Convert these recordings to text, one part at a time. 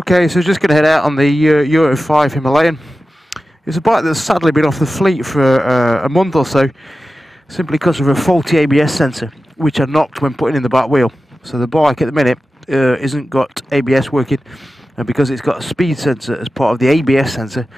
Okay, so just going to head out on the uh, Euro 5 Himalayan. It's a bike that's sadly been off the fleet for uh, a month or so, simply because of a faulty ABS sensor, which I knocked when putting in the back wheel. So the bike at the minute uh, isn't got ABS working, and because it's got a speed sensor as part of the ABS sensor,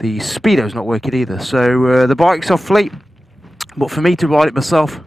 the speedo's not working either. So uh, the bike's off fleet, but for me to ride it myself,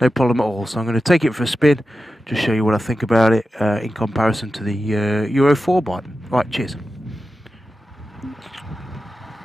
no problem at all. So I'm going to take it for a spin, just show you what I think about it uh, in comparison to the uh, Euro 4 bike. Right, cheers.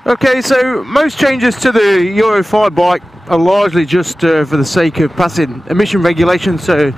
Okay, so most changes to the Euro 5 bike are largely just uh, for the sake of passing emission regulations. So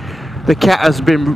the cat has been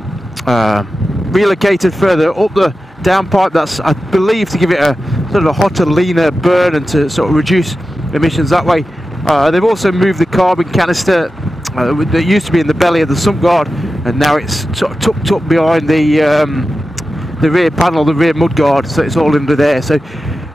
uh, relocated further up the downpipe. That's, I believe, to give it a sort of a hotter, leaner burn and to sort of reduce emissions that way. Uh, they've also moved the carbon canister uh, that used to be in the belly of the sump guard, and now it's sort of tucked up behind the um, the rear panel, the rear mud guard, so it's all under there. So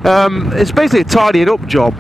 um, it's basically a tidying up job.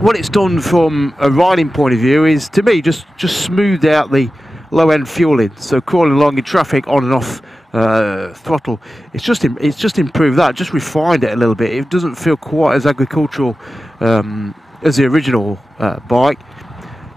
What it's done from a riding point of view is, to me, just just smoothed out the low end fueling. So crawling along in traffic on and off uh, throttle. It's just it's just improved that, just refined it a little bit. It doesn't feel quite as agricultural um, as the original uh, bike.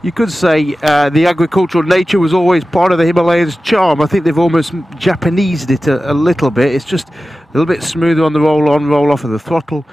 You could say uh, the agricultural nature was always part of the Himalayan's charm. I think they've almost Japanesed it a, a little bit. It's just a little bit smoother on the roll on, roll off of the throttle.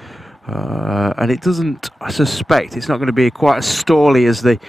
Uh, and it doesn't, I suspect, it's not going to be quite as stally as the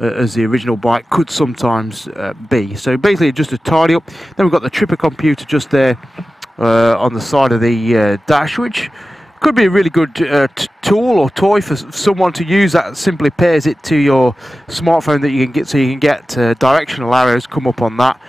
uh, as the original bike could sometimes uh, be. So basically just a tidy up. Then we've got the tripper computer just there uh, on the side of the dash, which could be a really good uh, tool or toy for someone to use that simply pairs it to your smartphone that you can get so you can get uh, directional arrows come up on that.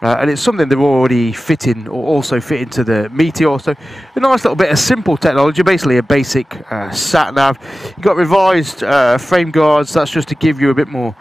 Uh, and it's something they're already fitting or also fit into the Meteor. So a nice little bit of simple technology basically a basic uh, sat nav. You've got revised uh, frame guards. That's just to give you a bit more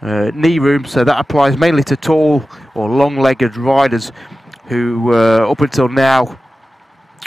uh, knee room. So that applies mainly to tall or long-legged riders who up until now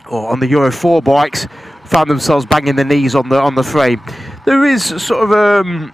or on the Euro 4 bikes found themselves banging their knees on the on the frame. There is sort of um,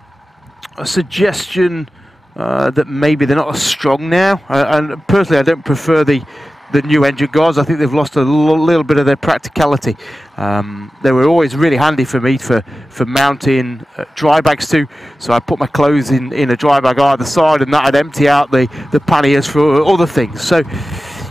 a suggestion uh, that maybe they're not as strong now, uh, and personally, I don't prefer the the new engine guards. I think they've lost a little bit of their practicality. Um, they were always really handy for me for for mounting uh, dry bags too. So I put my clothes in in a dry bag either side, and that I'd empty out the the panniers for other things. So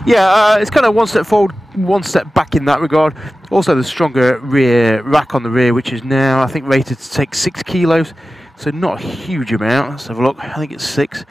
yeah, uh, it's kind of one step forward, one step back in that regard. Also, the stronger rear rack on the rear, which is now, I think, rated to take six kilos. So not a huge amount. Let's have a look. I think it's six,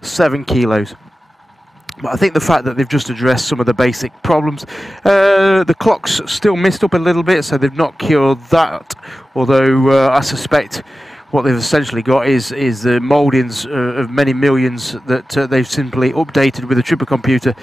seven kilos. But I think the fact that they've just addressed some of the basic problems, uh, the clock's still missed up a little bit, so they've not cured that. Although uh, I suspect what they've essentially got is is the mouldings uh, of many millions that uh, they've simply updated with a tripper computer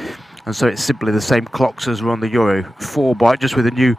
and so it's simply the same clocks as were on the Euro 4 bike, just with a new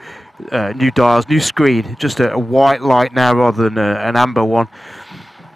uh, new dials, new screen, just a, a white light now rather than a, an amber one.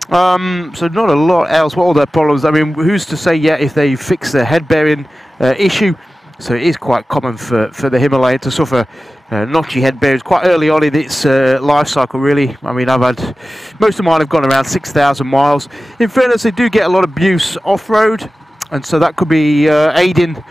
Um, so not a lot else. What are their problems? I mean, who's to say yet if they fix the head bearing uh, issue? So it is quite common for, for the Himalayan to suffer uh, notchy head bearings quite early on in its uh, life cycle, really. I mean, I've had most of mine have gone around 6,000 miles. In fairness, they do get a lot of abuse off road, and so that could be uh, aiding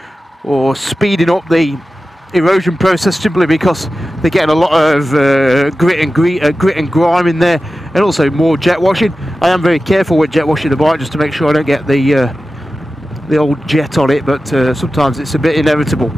or speeding up the erosion process simply because they're getting a lot of uh, grit and grit, uh, grit and grime in there and also more jet washing. I am very careful with jet washing the bike just to make sure I don't get the uh, the old jet on it but uh, sometimes it's a bit inevitable.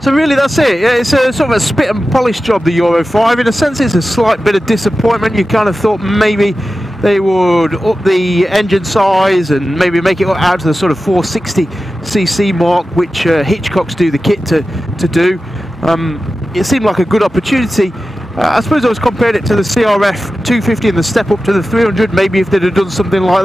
So really that's it. Yeah, it's a sort of a spit and polish job the Euro 5. In a sense it's a slight bit of disappointment. You kind of thought maybe they would up the engine size and maybe make it out to the sort of 460cc mark, which uh, Hitchcocks do the kit to, to do. Um, it seemed like a good opportunity. Uh, I suppose I was comparing it to the CRF 250 and the step up to the 300, maybe if they'd have done something like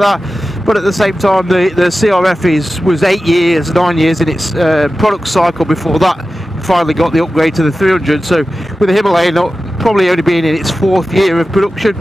that. But at the same time, the, the CRF is was eight years, nine years in its uh, product cycle before that finally got the upgrade to the 300. So with the Himalayan probably only being in its fourth year of production,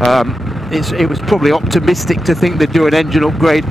um, it was probably optimistic to think they'd do an engine upgrade.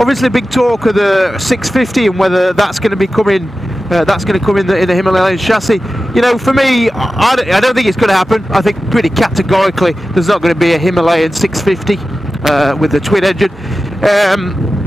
Obviously, big talk of the 650 and whether that's going to be coming. Uh, that's going to come in the, in the Himalayan chassis. You know, for me, I, I don't think it's going to happen. I think pretty categorically there's not going to be a Himalayan 650 uh, with the twin engine. Um,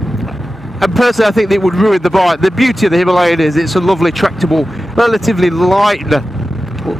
and personally, I think it would ruin the bike. The beauty of the Himalayan is it's a lovely, tractable, relatively light.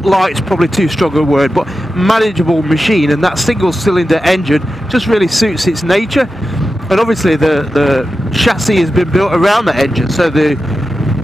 Light's probably too strong a word, but manageable machine, and that single-cylinder engine just really suits its nature. And obviously, the the chassis has been built around the engine, so the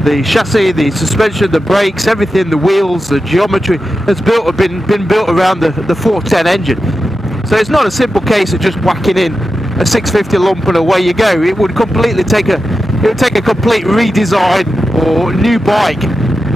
the chassis, the suspension, the brakes, everything, the wheels, the geometry has built been been built around the the 410 engine. So it's not a simple case of just whacking in a 650 lump and away you go. It would completely take a it would take a complete redesign or new bike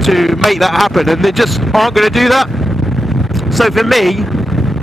to make that happen, and they just aren't going to do that. So for me,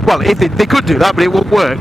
well, if they, they could do that, but it won't work.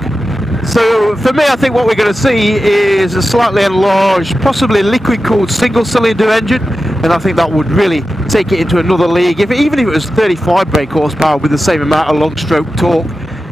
So for me, I think what we're going to see is a slightly enlarged, possibly liquid-cooled single-cylinder engine, and I think that would really take it into another league. If even if it was 35 brake horsepower with the same amount of long-stroke torque,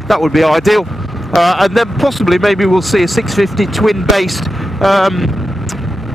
that would be ideal. Uh, and then possibly maybe we'll see a 650 twin based um,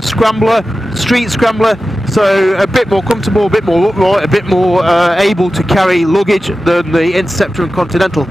scrambler, street scrambler, so a bit more comfortable, a bit more upright, a bit more uh, able to carry luggage than the Interceptor and Continental,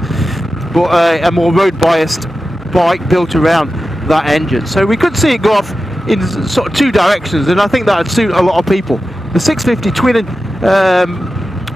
but uh, a more road biased bike built around that engine. So we could see it go off in sort of two directions, and I think that would suit a lot of people. The 650 twin um,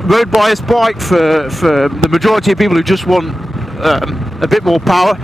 road biased bike for, for the majority of people who just want um, a bit more power.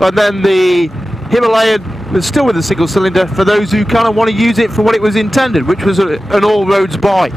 And then the Himalayan is still with a single cylinder for those who kind of want to use it for what it was intended, which was a, an all-roads bike.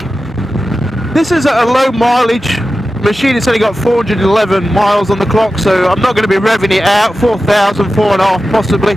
This is a low mileage machine. It's only got 411 miles on the clock, so I'm not going to be revving it out. 4,000, four and a half possibly.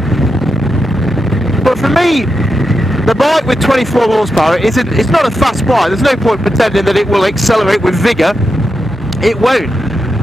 But for me, the bike with 24 horsepower isn't. It's not a fast bike. There's no point pretending that it will accelerate with vigour. It won't.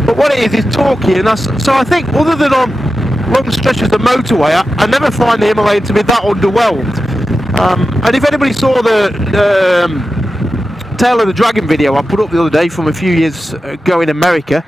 But what it is is torquey, and so I think other than on long stretches of motorway, I, I never find the Himalayan to be that underwhelmed. Um, and if anybody saw the um, Tail of the Dragon video I put up the other day from a few years ago in America,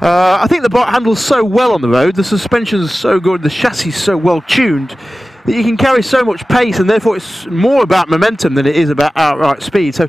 uh, I think the bike handles so well on the road, the suspension's so good, the chassis is so well tuned that you can carry so much pace, and therefore it's more about momentum than it is about outright speed. So,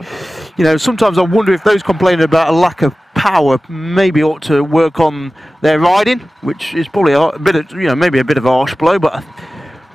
you know, sometimes I wonder if those complaining about a lack of power maybe ought to work on their riding, which is probably a bit of, you know, maybe a bit of a harsh blow, but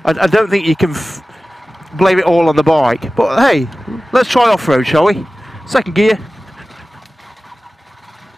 I, I don't think you can f- blame it all on the bike. But hey, let's try off road, shall we? Second gear.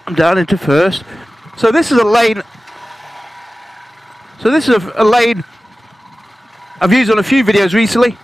I'm down into first. So this is a lane. So this is a, a lane I've used on a few videos recently.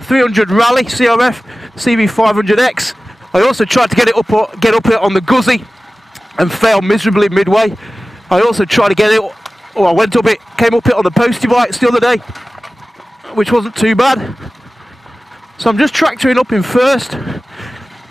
300 Rally CRF CB500X. I also tried to get it up get up it on the Guzzi and failed miserably midway. I also tried to get it oh I went up it came up it on the postie bikes the other day which wasn't too bad. So I'm just tractoring up in first.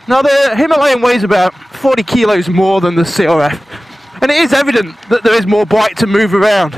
Now the Himalayan weighs about 40 kilos more than the CRF and it is evident that there is more bike to move around.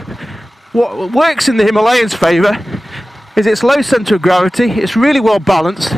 What works in the Himalayan's favour is its low centre of gravity, it's really well balanced,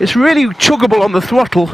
it's really chuggable on the throttle,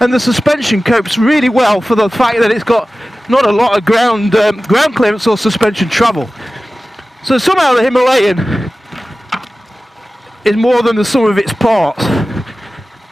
and the suspension copes really well for the fact that it's got not a lot of ground um, ground clearance or suspension travel. So somehow the Himalayan is more than the sum of its parts.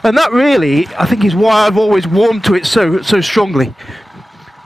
And that really, I think, is why I've always warmed to it so so strongly.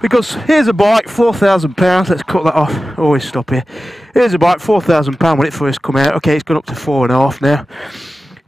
Because here's a bike, £4,000, let's cut that off, always stop here. Here's a bike, £4,000 when it first come out, okay, it's gone up to four and a half now,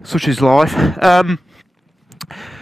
such is life. Um,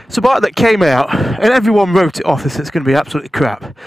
it's a bike that came out, and everyone wrote it off as it's going to be absolutely crap.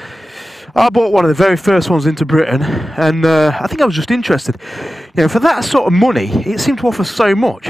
I bought one of the very first ones into Britain, and uh, I think I was just interested. You know, for that sort of money, it seemed to offer so much.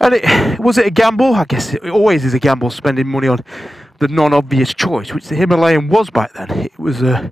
And it was it a gamble? I guess it always is a gamble spending money on the non-obvious choice, which the Himalayan was back then. It was, uh,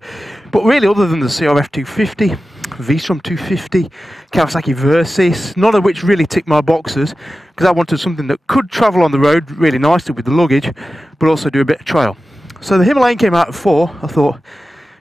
but really, other than the CRF 250, V-Strom 250, Kawasaki Versys, none of which really ticked my boxes because I wanted something that could travel on the road really nicely with the luggage, but also do a bit of trail. So the Himalayan came out at four. I thought,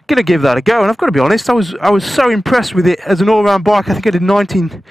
gonna give that a go, and I've got to be honest, I was I was so impressed with it as an all-round bike. I think I did 19,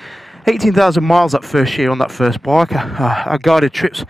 18,000 miles that first year on that first bike. I, I guided trips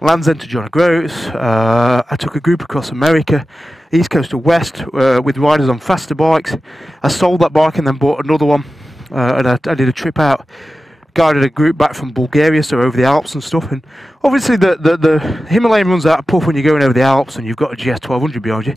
Land's End to John O'Groats. Uh, I took a group across America, east coast to west, uh, with riders on faster bikes. I sold that bike and then bought another one, uh, and I, I, did a trip out. Guided a group back from Bulgaria, so over the Alps and stuff. And obviously, the, the, the Himalayan runs out of puff when you're going over the Alps and you've got a GS 1200 behind you.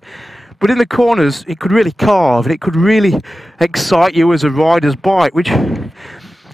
But in the corners, it could really carve and it could really excite you as a rider's bike, which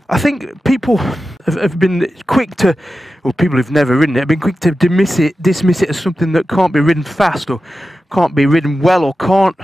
I think people have, been quick to, or people who've never ridden it, have been quick to dismiss it, dismiss it as something that can't be ridden fast or can't be ridden well or can't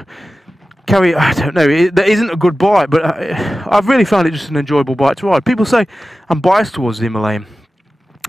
carry. I don't know. It, that isn't a good bike, but I, I've really found it just an enjoyable bike to ride. People say I'm biased towards the Himalayan.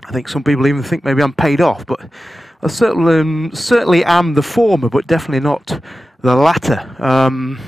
I think some people even think maybe I'm paid off, but I certainly, um, certainly am the former, but definitely not the latter. Um,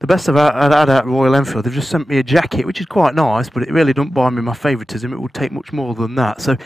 the best I've had at Royal Enfield, they've just sent me a jacket, which is quite nice, but it really doesn't buy me my favouritism. It would take much more than that. So,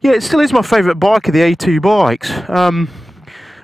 yeah, it still is my favourite bike of the A2 bikes. Um,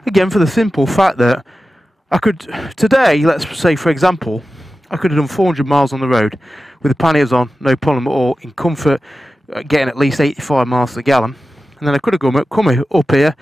again, for the simple fact that I could, today, let's say for example, I could have done 400 miles on the road with the panniers on, no problem at all, in comfort, uh, getting at least 85 miles to the gallon. And then I could have come, come up here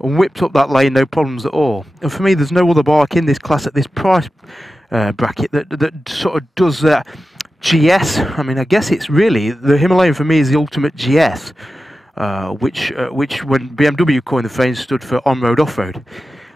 and whipped up that lane, no problems at all. And for me, there's no other bike in this class at this price uh, bracket that that sort of does that GS. I mean, I guess it's really the Himalayan for me is the ultimate GS, uh, which uh, which when BMW coined the phrase stood for on-road off-road.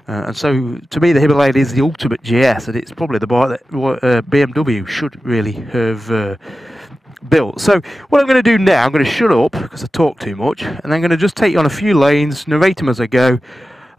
Uh, and so, to me, the Himalayan is the ultimate GS, and it's probably the bike that uh, BMW should really have uh, built. So, what I'm going to do now, I'm going to shut up because I talk too much, and I'm going to just take you on a few lanes, narrate them as I go,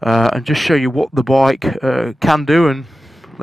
and just show you what the bike can do and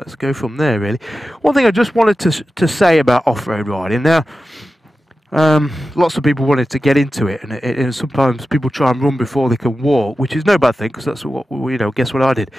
let's go from there really. One thing I just wanted to to say about off-road riding now. Um, lots of people wanted to get into it, and, it, and, sometimes people try and run before they can walk, which is no bad thing because that's what you know. Guess what I did?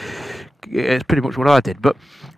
It's pretty much what I did. But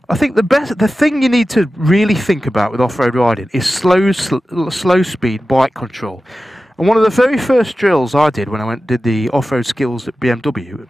I think the best, the thing you need to really think about with off-road riding is slow, sl- slow speed bike control. And one of the very first drills I did when I went did the off-road skills at BMW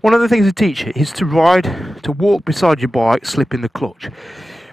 one of the things to teach you is to ride, to walk beside your bike, slipping the clutch.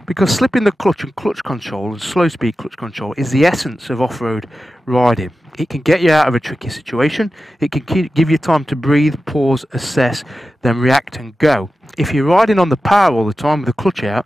Because slipping the clutch and clutch control and slow speed clutch control is the essence of off road riding. It can get you out of a tricky situation, it can give you time to breathe, pause, assess, then react and go. If you're riding on the power all the time with the clutch out,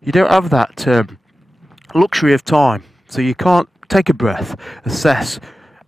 you don't have that um, luxury of time. So you can't take a breath, assess,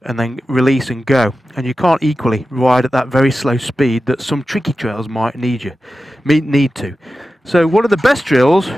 and then release and go. And you can't equally ride at that very slow speed that some tricky trails might need you need to. So one of the best drills,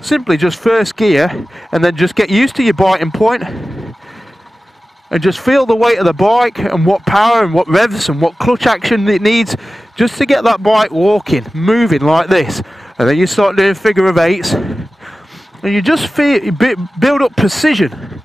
simply just first gear and then just get used to your biting point and just feel the weight of the bike and what power and what revs and what clutch action it needs just to get that bike walking, moving like this. And then you start doing figure of eights and you just feel build up precision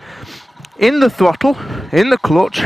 in the throttle, in the clutch,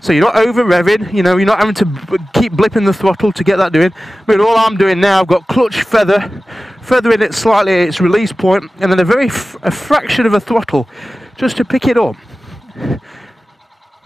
so you're not over revving, you know, you're not having to keep blipping the throttle to get that doing. But all I'm doing now, I've got clutch feather, feathering it slightly at its release point, and then a very a fraction of a throttle just to pick it up.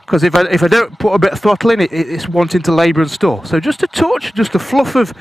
Because if I, if I don't put a bit of throttle in it, it's wanting to labour and store. So just a touch, just a fluff of,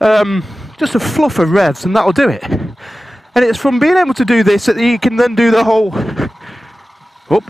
um, just a fluff of revs, and that'll do it. And it's from being able to do this that you can then do the whole Oh,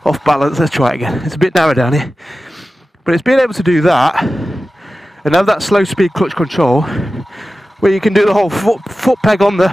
off balance. Let's try it again. It's a bit narrow down here. But it's being able to do that and have that slow speed clutch control where you can do the whole foot, foot peg on the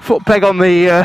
foot peg on the uh,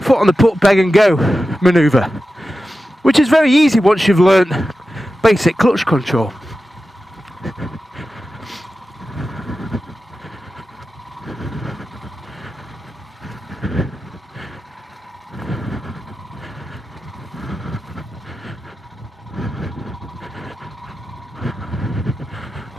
foot on the put peg and go maneuver, which is very easy once you've learned basic clutch control.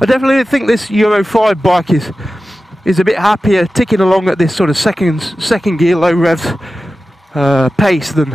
Definitely think this Euro 5 bike is is a bit happier ticking along at this sort of second second gear low revs uh, pace than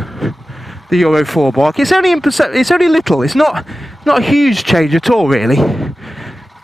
the Euro 4 bike. It's only impercep- it's only little. It's not not a huge change at all really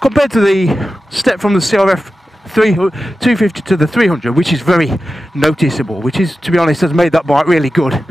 compared to the step from the CRF 3, 250 to the 300, which is very noticeable. Which is, to be honest, has made that bike really good.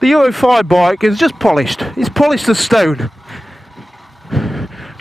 The Euro 5 bike is just polished. It's polished as stone.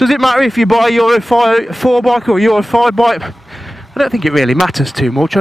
Does it matter if you buy a Euro 5, 4 bike or a Euro 5 bike? I don't think it really matters too much.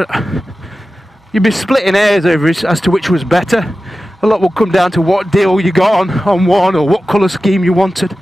You'd be splitting hairs over as to which was better. A lot will come down to what deal you got on, on one or what colour scheme you wanted.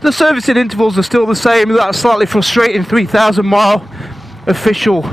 The servicing intervals are still the same, that slightly frustrating 3,000 mile official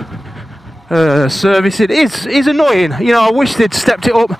uh, service. It is, is annoying. You know, I wish they'd stepped it up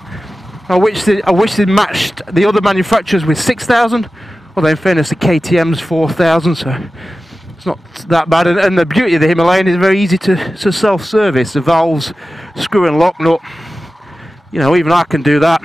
I wish they, I wish they'd matched the other manufacturers with 6,000. Although in fairness, the KTM's 4,000, so it's not that bad. And, and the beauty of the Himalayan is very easy to, to self-service. The valves, screw and lock nut. You know, even I can do that.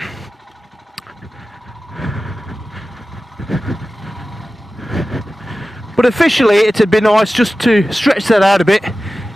But officially, it'd be nice just to stretch that out a bit,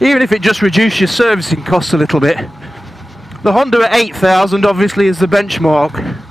even if it just reduces your servicing costs a little bit. The Honda at 8000 obviously is the benchmark.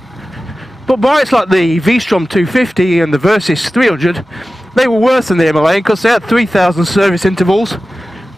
But bikes like the V-Strom 250 and the Versys 300, they were worse than the Himalayan because they had 3000 service intervals,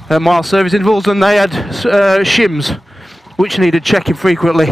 uh, mile service intervals, and they had uh, shims, which needed checking frequently.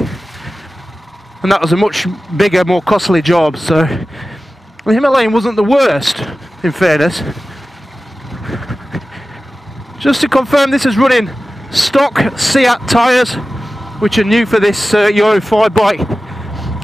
And that was a much bigger, more costly job, so the Himalayan wasn't the worst, in fairness. Just to confirm, this is running stock CEAT tyres, which are new for this uh, Euro 5 bike.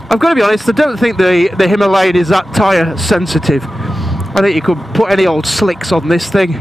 I've got to be honest, I don't think the, the Himalayan is that tyre sensitive. I think you could put any old slicks on this thing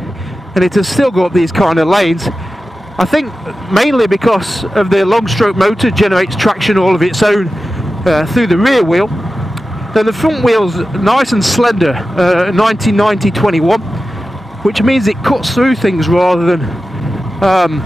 and it has still got these kind of lanes. I think mainly because of the long stroke motor generates traction all of its own uh, through the rear wheel then the front wheel's nice and slender, uh, 1990-21, which means it cuts through things rather than um,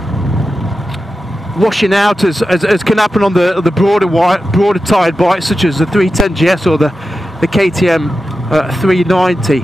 washing out as, as, as, can happen on the the broader broader tired bikes such as the 310GS or the the KTM uh, 390.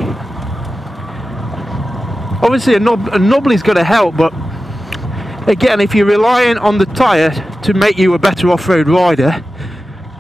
Obviously, a, knob, a knobbly is going to help, but again, if you're relying on the tyre to make you a better off-road rider,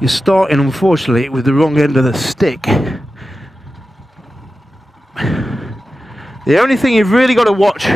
you're starting unfortunately with the wrong end of the stick. The only thing you've really got to watch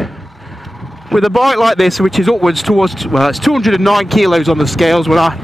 with a bike like this, which is upwards towards, well, it's 209 kilos on the scales when I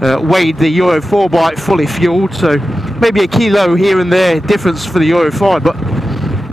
uh, weighed the Euro 4 bike fully fueled, so maybe a kilo here and there difference for the Euro 5, but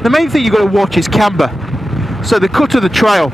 the main thing you've got to watch is camber. So the cut of the trail.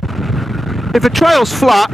If a trail's flat,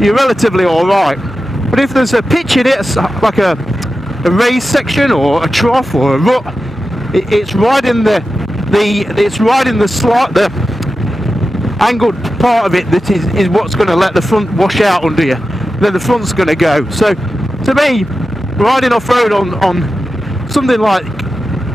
you're relatively alright. But if there's a pitch in it, like a, a raised section or a trough or a rut, it, it's right in the the it's in the slot the angled part of it that is, is what's going to let the front wash out under you. Then the front's going to go. So to me, riding off road on on something like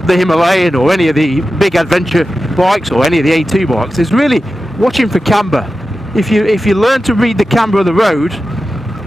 the Himalayan or any of the big adventure bikes or any of the A2 bikes is really watching for camber. If you if you learn to read the camber of the road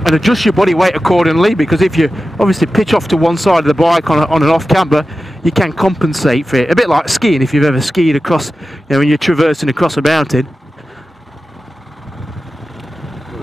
and adjust your body weight accordingly because if you obviously pitch off to one side of the bike on, a, on an off camber you can compensate for it a bit like skiing if you've ever skied across you know when you're traversing across a mountain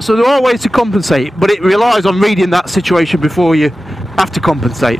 so there are ways to compensate but it relies on reading that situation before you have to compensate.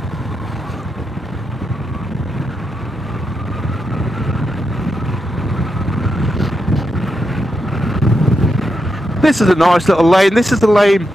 This is a nice little lane. This is the lane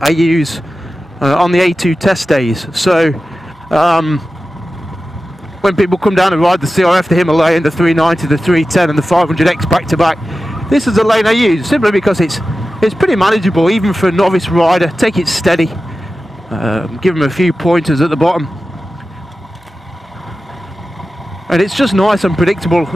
I use uh, on the A2 test days. So um, when people come down and ride the CRF, the Himalayan, the 390, the 310 and the 500X back to back, this is the lane I use simply because it's it's pretty manageable even for a novice rider. Take it steady, um, give them a few pointers at the bottom. And it's just nice and predictable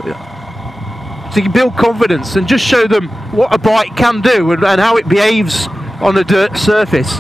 so you build confidence and just show them what a bike can do and, and how it behaves on a dirt surface.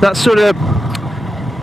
That's sort of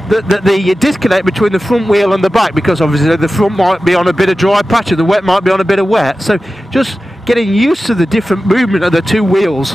the, the, the, disconnect between the front wheel and the back because obviously the front might be on a bit of dry patch and the wet might be on a bit of wet. So just getting used to the different movement of the two wheels,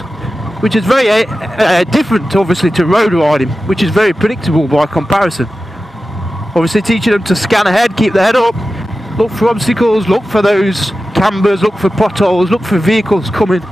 which is very uh, uh, different obviously to road riding, which is very predictable by comparison. Obviously teaching them to scan ahead, keep their head up, look for obstacles, look for those cambers, look for potholes, look for vehicles coming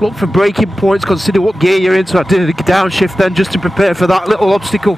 look for braking points, consider what gear you're in. So I did a downshift then just to prepare for that little obstacle.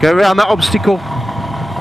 Go around that obstacle.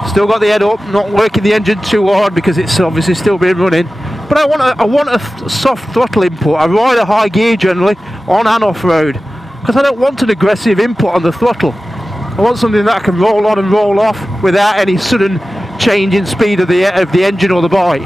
Still got the head up, not working the engine too hard because it's obviously still been running. But I want a, I want a soft throttle input. I ride a high gear generally on and off road because I don't want an aggressive input on the throttle. I want something that I can roll on and roll off without any sudden change in speed of the of the engine or the bike.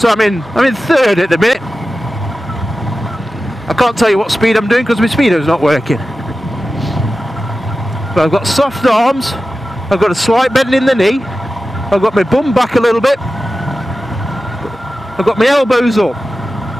So I'm in, I'm in third at the minute. I can't tell you what speed I'm doing because my speedo's not working. But I've got soft arms, I've got a slight bend in the knee, I've got my bum back a little bit, I've got my elbows up,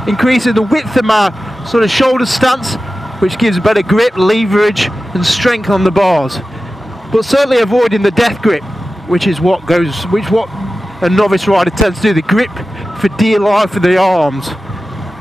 increasing the width of my sort of shoulder stance, which gives better grip, leverage and strength on the bars. But certainly avoiding the death grip, which is what goes, which what a novice rider tends to do, the grip for dear life with the arms.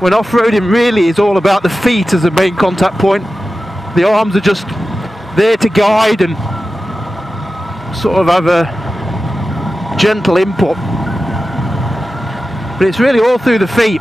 When off-roading really is all about the feet as the main contact point. The arms are just there to guide and sort of have a gentle input. But it's really all through the feet.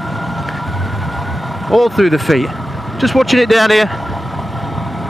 All through the feet. Just watching it down here.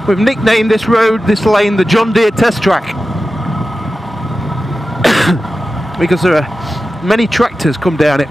We've nicknamed this road, this lane, the John Deere test track. because there are many tractors come down it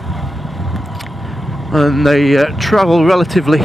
and they uh, travel relatively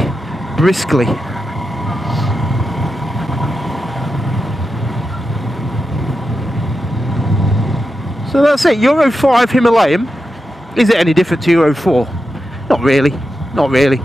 briskly. So that's it, Euro 5 Himalayan. Is it any different to Euro 4? Not really, not really.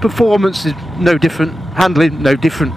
Performance is no different, handling no different.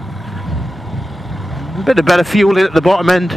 A bit of better fueling at the bottom end.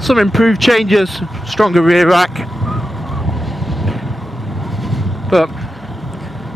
Some improved changes, stronger rear rack. But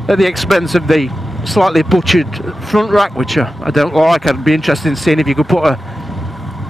at the expense of the slightly butchered front rack, which I don't like. I'd be interested in seeing if you could put a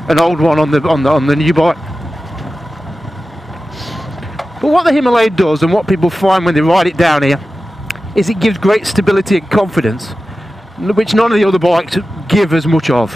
an old one on the on the on the new bike. But what the Himalaya does and what people find when they ride it down here is it gives great stability and confidence, which none of the other bikes give as much of.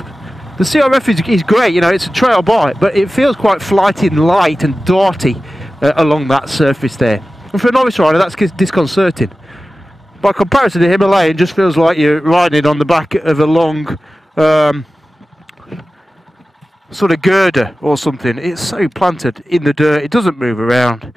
The CRF is, is great, you know, it's a trail bike, but it feels quite flighty and light and darty uh, along that surface there. And for a novice rider, that's disconcerting. By comparison, the Himalayan just feels like you're riding on the back of a long um, sort of girder or something. It's so planted in the dirt, it doesn't move around.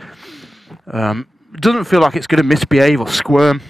Um, it doesn't feel like it's going to misbehave or squirm.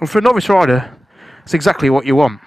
And for a novice rider, it's exactly what you want.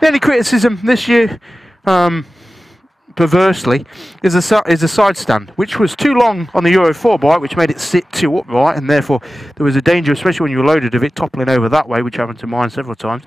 The only criticism this year, um, perversely, is a, is a side stand, which was too long on the Euro 4 bike, which made it sit too upright, and therefore there was a danger, especially when you were loaded, of it toppling over that way, which happened to mine several times.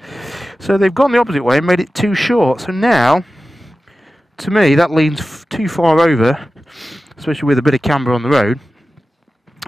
So they've gone the opposite way and made it too short. So now, to me, that leans too far over, especially with a bit of camber on the road.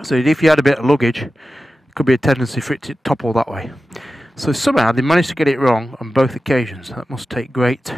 So if you had a bit of luggage, could be a tendency for it to topple that way. So somehow they managed to get it wrong on both occasions. That must take great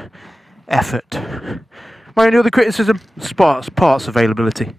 effort. My only other criticism, parts, parts availability.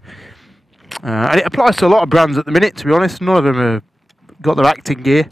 Uh, and it applies to a lot of brands at the minute, to be honest. None of them have got their acting gear.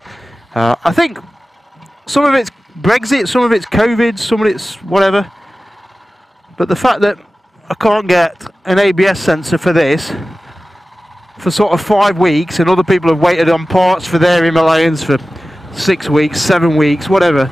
Uh, I think some of it's Brexit, some of it's COVID, some of it's whatever. But the fact that I can't get an ABS sensor for this for sort of five weeks, and other people have waited on parts for their Himalayans for six weeks, seven weeks, whatever.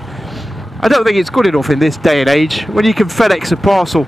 I don't think it's good enough in this day and age when you can FedEx a parcel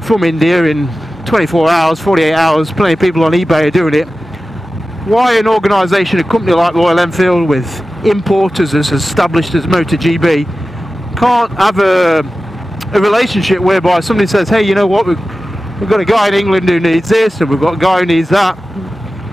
from India in 24 hours, 48 hours. Plenty of people on eBay are doing it. Why an organisation, a company like Royal Enfield with importers as established as MotoGB can't have a, a relationship whereby somebody says, hey, you know what, we've, we've got a guy in England who needs this and we've got a guy who needs that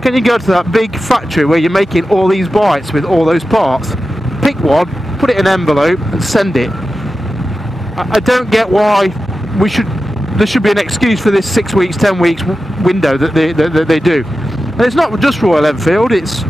can you go to that big factory where you're making all these bikes with all those parts, pick one, put it in an envelope and send it? I, I don't get why we should. There should be an excuse for this six weeks, ten weeks window that they that, that they do. And it's not just Royal Enfield. It's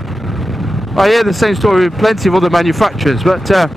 I hear the same story with plenty of other manufacturers, but uh,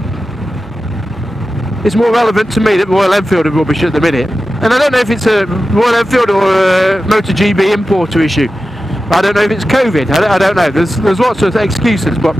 it's more relevant to me that Royal Enfield are rubbish at the minute. And I don't know if it's a Royal Enfield or a MotoGB importer issue. I don't know if it's COVID. I don't, I don't know. There's there's lots of excuses, but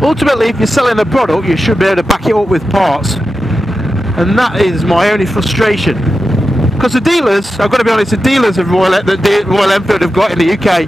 ultimately, if you're selling a product, you should be able to back it up with parts, and that is my only frustration. Because the dealers, I've got to be honest, the dealers of Royal that Royal Enfield have got in the UK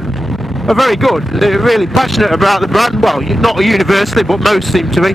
are very good. They're really passionate about the brand. Well, not universally, but most seem to be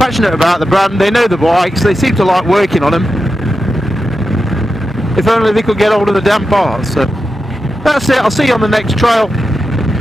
passionate about the brand. They know the bikes. They seem to like working on them. If only they could get hold of the damn parts. So. That's it. I'll see you on the next trail.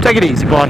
Take it easy. Bye.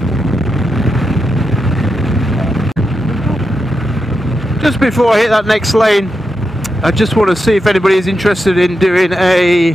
Just before I hit that next lane, I just want to see if anybody is interested in doing a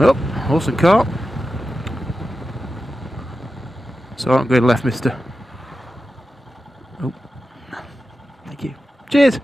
oh, horse and cart. So I'm going left, mister. Oh, thank you. Cheers.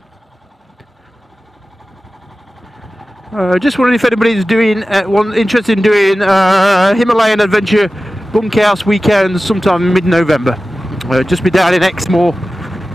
Uh, just wondering if anybody's doing uh, one interested in doing uh, Himalayan adventure bunkhouse weekend sometime mid-November. Uh, just be down in Exmoor,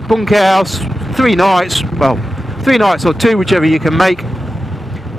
bunkhouse, three nights. Well, three nights or two, whichever you can make.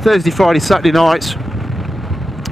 Thursday, Friday, Saturday nights.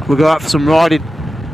We'll go out for some riding.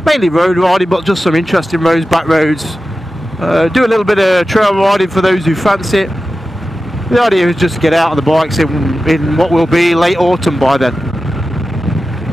mainly road riding, but just some interesting roads, back roads. Uh, do a little bit of trail riding for those who fancy it. The idea is just to get out on the bikes in, in what will be late autumn by then.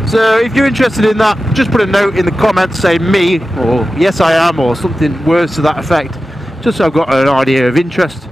So if you're interested in that, just put a note in the comments saying me, or yes I am, or something words to that effect, just so I've got an idea of interest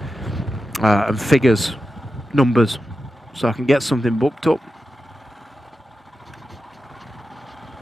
uh, and figures, numbers, so I can get something booked up.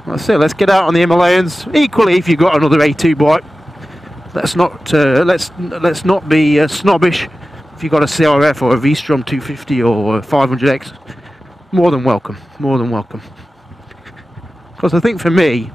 That's it. Let's get out on the Himalayas. Equally, if you've got another A2 bike, let's not uh, let's let's not be uh, snobbish. If you've got a CRF or a V-Strom 250 or 500X, more than welcome. More than welcome. Because I think for me,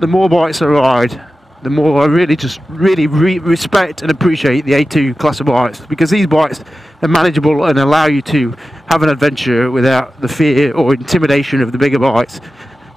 the more bikes I ride, the more I really just really re respect and appreciate the A2 class of bikes because these bikes are manageable and allow you to have an adventure without the fear or intimidation of the bigger bikes.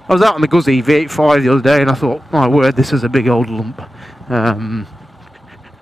I was out on the Guzzi V85 the other day and I thought, my word, this is a big old lump. Um,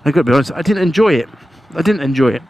I got to be honest, I didn't enjoy it. I didn't enjoy it.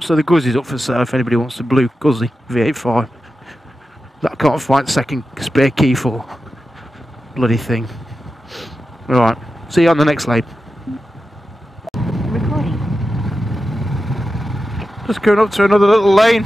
So the Guzzi's up for sale if anybody wants the blue Guzzi V85 that I can't find second spare key for bloody thing. Alright, see you on the next lane. Recording. Just going up to another little lane.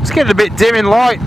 It's getting a bit dim in light.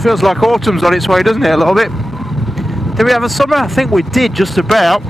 Feels like autumn's on its way, doesn't it, a little bit? Did we have a summer? I think we did, just about.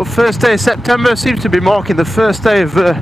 But first day of September seems to be marking the first day of uh,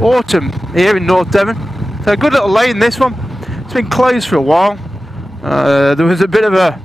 autumn here in North Devon. So a good little lane, this one. It's been closed for a while. Uh, there was a bit of a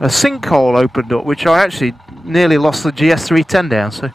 a sinkhole opened up, which I actually nearly lost the GS310 down. So,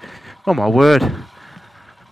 oh my word.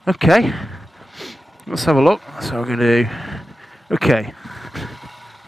Okay, let's have a look. What we're going to do. Okay.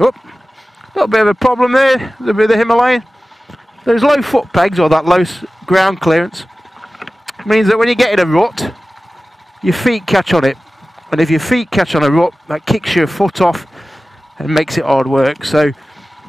Oh, a little bit of a problem there with the Himalayan. Those low foot pegs or that low ground clearance means that when you get in a rut, your feet catch on it. And if your feet catch on a rut, that kicks your foot off and makes it hard work. So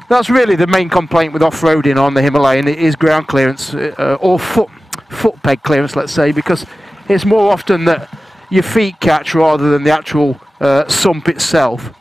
that's really the main complaint with off-roading on the Himalayan. It is ground clearance uh, or foot foot peg clearance, let's say, because it's more often that your feet catch rather than the actual uh, sump itself.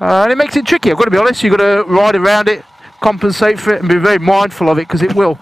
Uh, and it makes it tricky. I've got to be honest. You've got to ride around it, compensate for it, and be very mindful of it because it will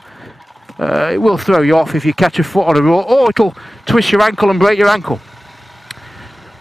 uh, it will throw you off if you catch a foot on a rut, or it'll twist your ankle and break your ankle.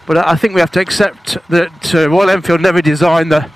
But I think we have to accept that uh, Royal Enfield never designed the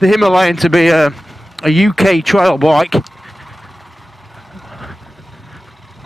the Himalayan to be a, a UK trail bike.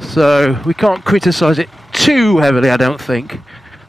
So we can't criticise it too heavily, I don't think.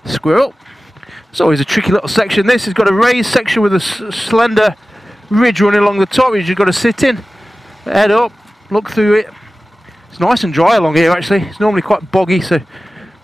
Squirrel. It's always a tricky little section. This has got a raised section with a slender ridge running along the top. which You've got to sit in, head up, look through it. It's nice and dry along here actually. It's normally quite boggy, so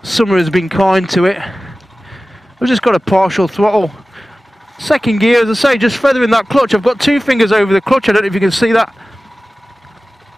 summer has been kind to it. I've just got a partial throttle. Second gear, as I say, just feathering that clutch. I've got two fingers over the clutch. I don't know if you can see that.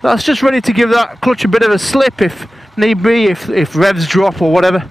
That's just ready to give that clutch a bit of a slip if need be, if, if revs drop or whatever.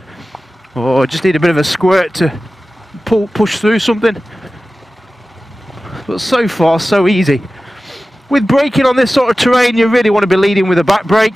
Or just need a bit of a squirt to pull, push through something. But so far, so easy. With braking on this sort of terrain, you really want to be leading with a back brake.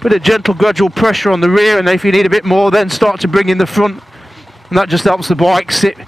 Bit of gentle, gradual pressure on the rear, and if you need a bit more, then start to bring in the front. And that just helps the bike sit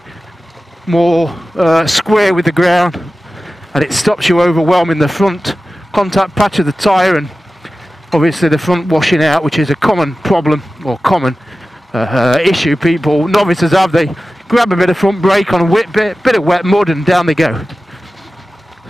more uh, square with the ground and it stops you overwhelming the front contact patch of the tyre and obviously the front washing out which is a common problem or common uh, uh, issue people novices have they grab a bit of front brake on a wet bit, bit of wet mud and down they go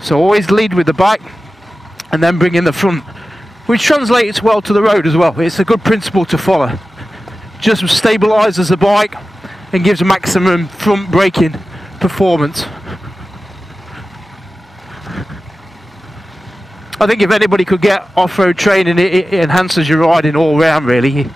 so always lead with the back and then bring in the front which translates well to the road as well it's a good principle to follow just stabilizes the bike and gives maximum front braking performance. I think if anybody could get off-road training, it, it enhances your riding all round. Really,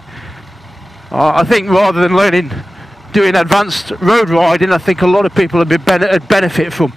uh, I think rather than learning doing advanced road riding, I think a lot of people would be benefit from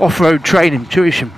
off-road training, tuition.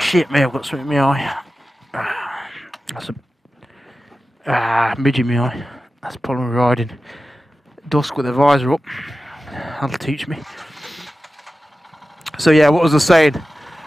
Shit, me, I've got something in my eye. That's a ah midge in my eye. That's the problem with riding dusk with the visor up. That'll teach me. So yeah, what was I saying?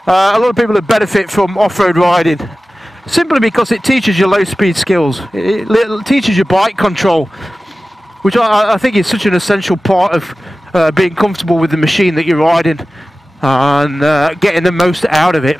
Uh, a lot of people would benefit from off-road riding simply because it teaches you low-speed skills. It, it, it teaches you bike control, which I, I think is such an essential part of uh, being comfortable with the machine that you're riding and uh, getting the most out of it.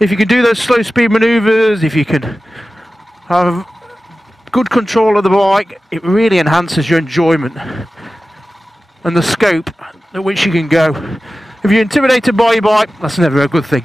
if you can do those slow speed maneuvers, if you can have good control of the bike, it really enhances your enjoyment and the scope at which you can go. If you're intimidated by your bike, that's never a good thing.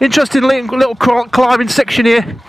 Interesting little, climbing section here.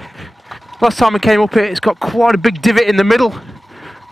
Last time I came up here, it's got quite a big divot in the middle.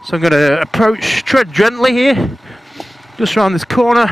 So I'm going to approach, tread gently here, just around this corner.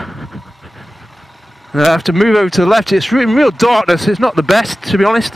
And I have to move over to the left. It's in real darkness. It's not the best, to be honest.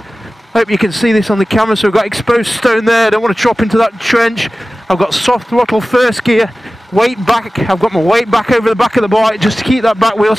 Hope you can see this on the camera. So I've got exposed stone there. I don't want to drop into that trench. I've got soft throttle first gear, weight back. I've got my weight back over the back of the bike just to keep that back wheel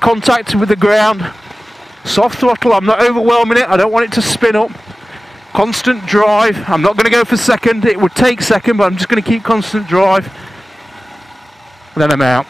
contact with the ground. Soft throttle. I'm not overwhelming it. I don't want it to spin up. Constant drive. I'm not going to go for second. It would take second, but I'm just going to keep constant drive. Then I'm out.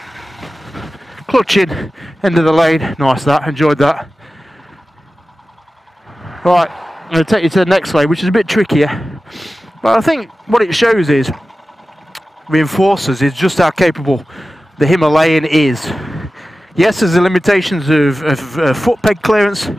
Clutching. End of the lane. Nice that. Enjoyed that. Right, I'm going to take you to the next lane, which is a bit trickier. But I think what it shows is, reinforces is just how capable the Himalayan is. Yes, there's the limitations of, of uh, foot peg clearance,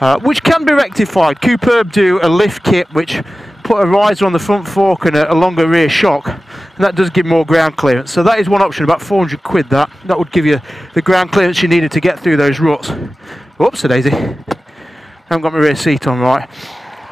uh, which can be rectified. Cooper do a lift kit which put a riser on the front fork and a, a, longer rear shock, and that does give more ground clearance. So that is one option, about 400 quid that. That would give you the ground clearance you needed to get through those ruts. Whoops, a daisy I haven't got my rear seat on right.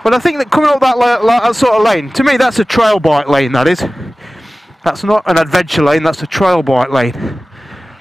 But I think that coming up that, that sort of lane, to me that's a trail bike lane, that is. That's not an adventure lane, that's a trail bike lane.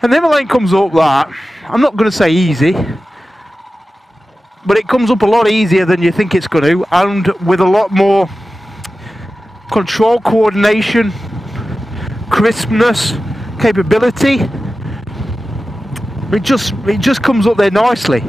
And then the lane comes up that, I'm not going to say easy, but it comes up a lot easier than you think it's going to, and with a lot more control coordination, crispness, capability. It just it just comes up there nicely.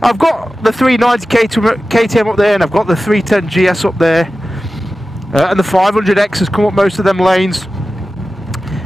I've got the 390 KTM up there and I've got the 310 GS up there. Uh, and the 500X has come up most of them lanes.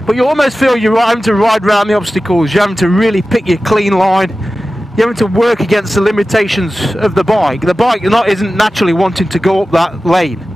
But you almost feel you're having to ride around the obstacles. You're having to really pick your clean line. You're having to work against the limitations of the bike. The bike not isn't naturally wanting to go up that lane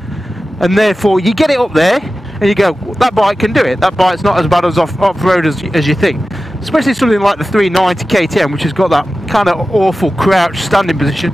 and therefore you get it up there and you go that bike can do it that bike's not as bad as off, off-road as, as you think especially something like the 390 KTM, which has got that kind of awful crouch standing position,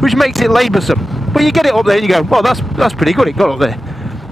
which makes it laboursome. But you get it up there and you go, well, that's that's pretty good. It got up there.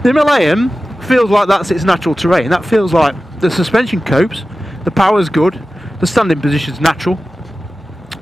The Himalayan feels like that's its natural terrain. That feels like the suspension copes, the power's good, the standing position's natural,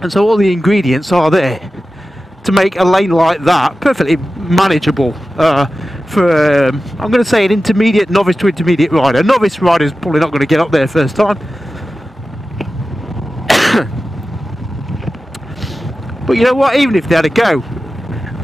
and so all the ingredients are there to make a lane like that perfectly manageable uh, for, um, I'm going to say, an intermediate, novice to intermediate rider. A novice rider is probably not going to get up there first time but you know what? Even if they had a go,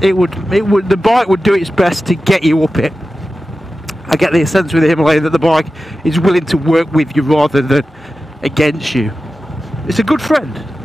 it would it would the bike would do its best to get you up it. I get the sense with the Himalayan that the bike is willing to work with you rather than against you. It's a good friend.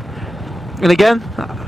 And again,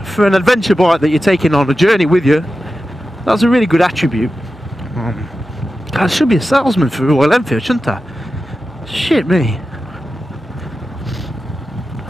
for an adventure bike that you're taking on a journey with you, that's a really good attribute. Um, I should be a salesman for Royal Enfield, shouldn't I? Shit me.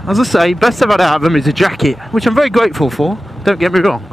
As I say, best I've had out of them is a jacket, which I'm very grateful for, don't get me wrong.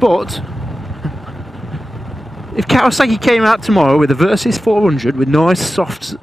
But, if Kawasaki came out tomorrow with a Versys 400 with nice soft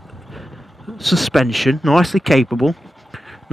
suspension, nicely capable,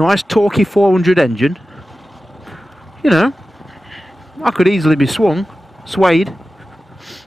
nice torquey 400 engine, you know, I could easily be swung, swayed.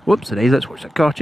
Whoops, it is, let's watch that car.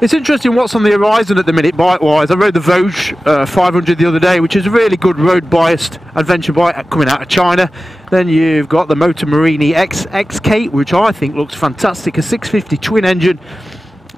It's interesting what's on the horizon at the minute bike-wise. I rode the Voge uh, 500 the other day, which is a really good road-biased adventure bike coming out of China. Then you've got the Moto Morini X XK, which I think looks fantastic. A 650 twin engine,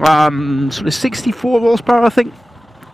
um, sort of 64 horsepower, I think.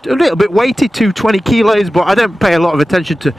A little bit weighted, 220 kilos, but I don't pay a lot of attention to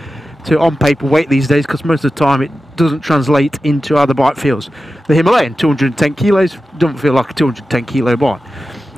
to on paper weight these days because most of the time it doesn't translate into how the bike feels. The Himalayan, 210 kilos, doesn't feel like a 210 kilo bike.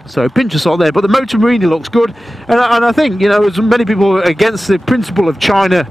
So pinch of salt there, but the Moto Morini looks good, and, and I think you know as many people against the principle of China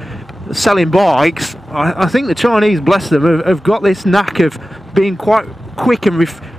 selling bikes, I, I think the Chinese, bless them, have, have, got this knack of being quite quick and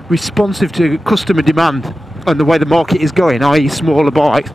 responsive to customer demand and the way the market is going, i.e., smaller bikes.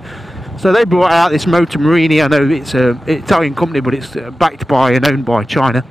So they brought out this Moto Morini. I know it's an Italian company, but it's uh, backed by and owned by China.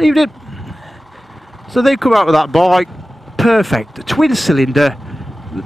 Even So they've come out with that bike perfect. Twin cylinder,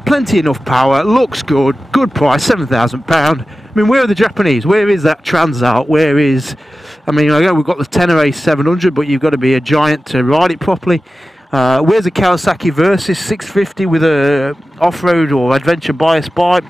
plenty enough power, looks good, good price, seven thousand pound. I mean, where are the Japanese? Where is that Transalp? Where is? I mean, I know we've got the Tenere 700, but you've got to be a giant to ride it properly. Uh, where's a Kawasaki Versys 650 with a off-road or adventure bias bike?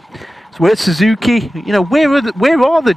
So where's Suzuki? You know, where are the, where are the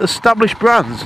established brands?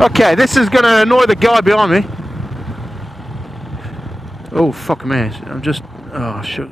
Okay, this is going to annoy the guy behind me. Oh, fuck me. I'm just... Oh, shit.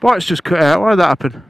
Bike's just cut out. Why did that happen?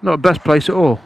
Not the best place at all.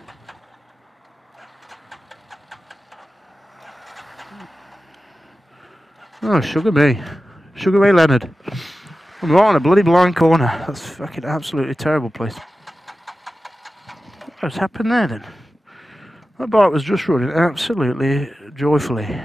Oh, sugar me. Sugar Ray Leonard. I'm right on a bloody blind corner. That's fucking absolutely terrible place. What's happened there then? That bike was just running absolutely joyfully.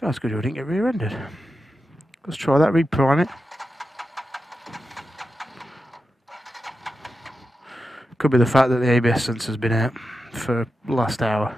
That's good you didn't get rear-ended. Let's try that, reprime it. Could be the fact that the ABS sensor's been out for last hour.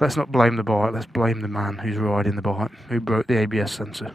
Let's not blame the bike, let's blame the man who's riding the bike, who broke the ABS sensor.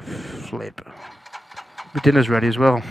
Flip. The dinner's ready as well.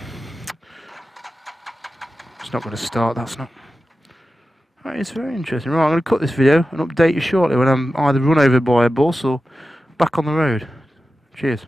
It's not going to start, that's not. Right, it's very interesting. Right, I'm going to cut this video and update you shortly when I'm either run over by a bus or back on the road. Cheers.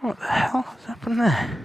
What the hell is happening there?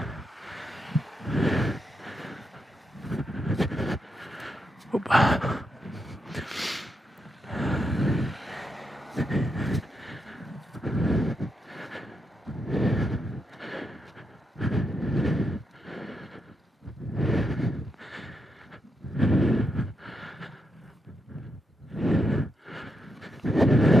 え?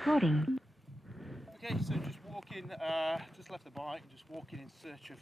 Recording. Okay, so just walking, uh, just left the bike, just walking in search of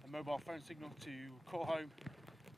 a mobile phone signal to call home,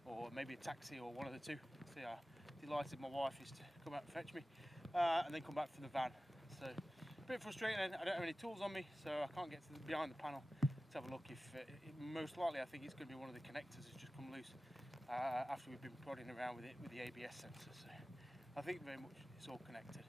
or maybe a taxi or one of the two. See how delighted my wife is to come out and fetch me, uh, and then come back to the van. So a bit frustrating. I don't have any tools on me, so I can't get to the, behind the panel to have a look. If uh, it, most likely, I think it's going to be one of the connectors that's just come loose uh, after we've been prodding around with it with the ABS sensor. So I think very much it's all connected.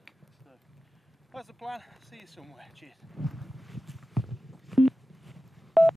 That's the plan. See you somewhere. Cheers.